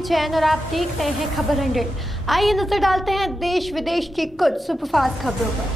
जैन और आप देख रहे हैं खबर हंड्रेड आइए नज़र डालते हैं देश विदेश की कुछ सुपरफास्ट खबरों पर।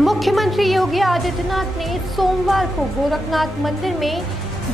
मुख्यमंत्री योगी आदित्यनाथ ने सोमवार को गोरखनाथ मंदिर में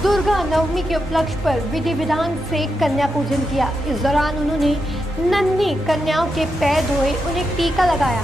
दुर्गा नवमी के उपलक्ष्य पर विधि विधान से कन्या पूजन किया। इस दौरान उन्होंने नन्ही कन्याओं के पैर धोए, उन्हें टीका लगाया,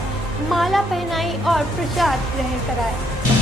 माला पहनाई और प्रसाद ग्रहण कराया।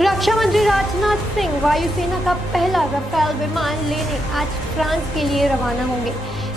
रक्षा मंत्री राजनाथ सिंह वायुसेना का पहला रफेल विमान लेने आज फ्रांस के लिए रवाना होंगे।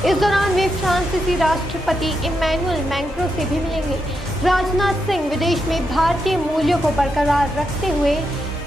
इस दौरान वे फ्रांसीसी राष्ट्रपति इमैनुअल मैक्रो से भी मिलेंगे। राजनाथ सिंह विदेश में भारतीय मूल्यों को बरकरार रखते हुए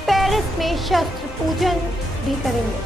पेरिस में शस्त्र पूजन भी करेंगे।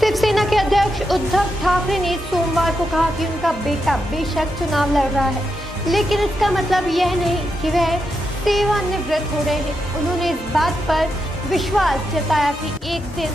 शिवसेना के अध्यक्ष उद्धव ठाकरे ने सोमवार को कहा कि उनका बेटा बेशक चुनाव लड़ रहा है, लेकिन इसका मतलब यह नहीं कि वह सेवानिवृत्त हो रहे हैं। उन्होंने इस बात पर विश्वास जताया कि एक दिन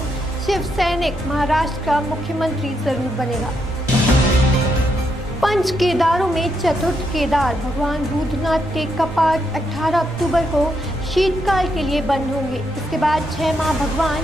शिव सैनिक महाराष्ट्र का मुख्यमंत्री ज़रूर बनेगा। पंच केदारों में चतुर्थ केदार भगवान रुद्रनाथ के कपाट 18 अक्टूबर को शीतकाल के लिए बंद होंगे। इसके बाद छह माह भगवान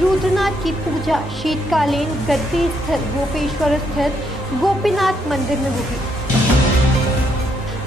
रुद्रनाथ की पूजा शीतकालीन गद्दी स्थित गोपेश्वर स्थित गोपीनाथ मंदिर में होगी।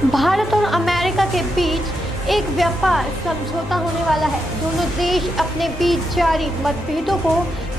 भारत और अमेरिका के बीच एक व्यापार समझौता होने वाला है। दोनों देश अपने बीच जारी मतभेदों को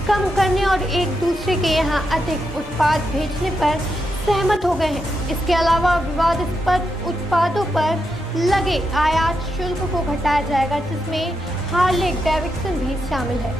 कम करने और एक दूसरे के यहाँ अधिक उत्पाद भेजने पर सहमत हो गए हैं। इसके अलावा विवादास्पद उत्पादों पर लगे आयात शुल्क को घटाया जाएगा, जिसमें हार्ले डेविक्सन भी शामिल है।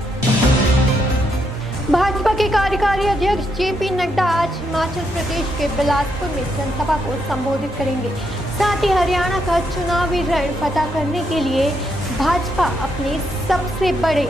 भाजपा के कार्यकारी अध्यक्ष जेपी नड्डा आज हिमाचल प्रदेश के बिलासपुर में जनसभा को संबोधित करेंगे। साथ ही हरियाणा का चुनावी रण फतह करने के लिए भाजपा अपने सबसे बड़े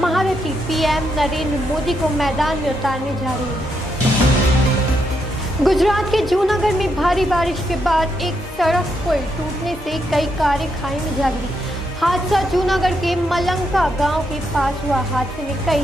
महारथी पीएम नरेंद्र मोदी को मैदान में उतारने जा रही है। गुजरात के जूनागढ़ में भारी बारिश के बाद एक सड़क पुल टूटने से कई कारें खाई में जा गिरी। हादसा जूनागढ़ के मलंका गाँव के पास हुआ। हादसे में कई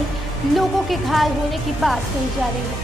लोगों के घायल होने की बात कही जा रही है।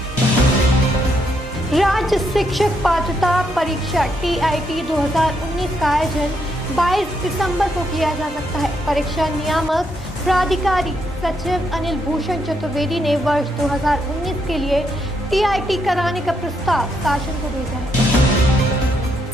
राज्य शिक्षक पात्रता परीक्षा टीआईटी 2019 का आयोजन 22 दिसंबर को किया जा सकता है। परीक्षा नियामक प्राधिकारी सचिव अनिल भूषण चतुर्वेदी ने वर्ष 2019 के लिए टीआईटी कराने का प्रस्ताव शासन को भेजा है।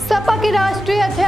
सपा के राष्ट्रीय अध्यक्ष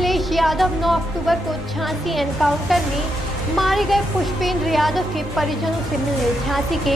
अखिलेश यादव 9 अक्टूबर को झांसी एनकाउंटर में मारे गए पुष्पेंद्र यादव के परिजनों से मिलने झांसी के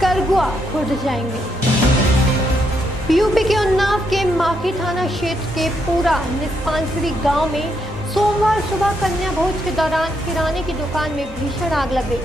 करगुआ खुर्द जाएँगे। यूपी के उन्नाव के माखी थाना क्षेत्र के पूरा निस्पांसरी गाँव में सोमवार सुबह कन्या भोज के दौरान किराने की दुकान में भीषण आग लग गई।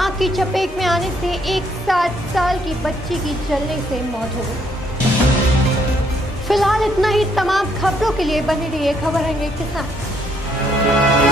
आग की चपेट में आने से एक सात साल की बच्ची की जलने से मौत हो गई। फ़िलहाल इतना ही तमाम खबरों के लिए बनी रही खबर आएँगे के साथ।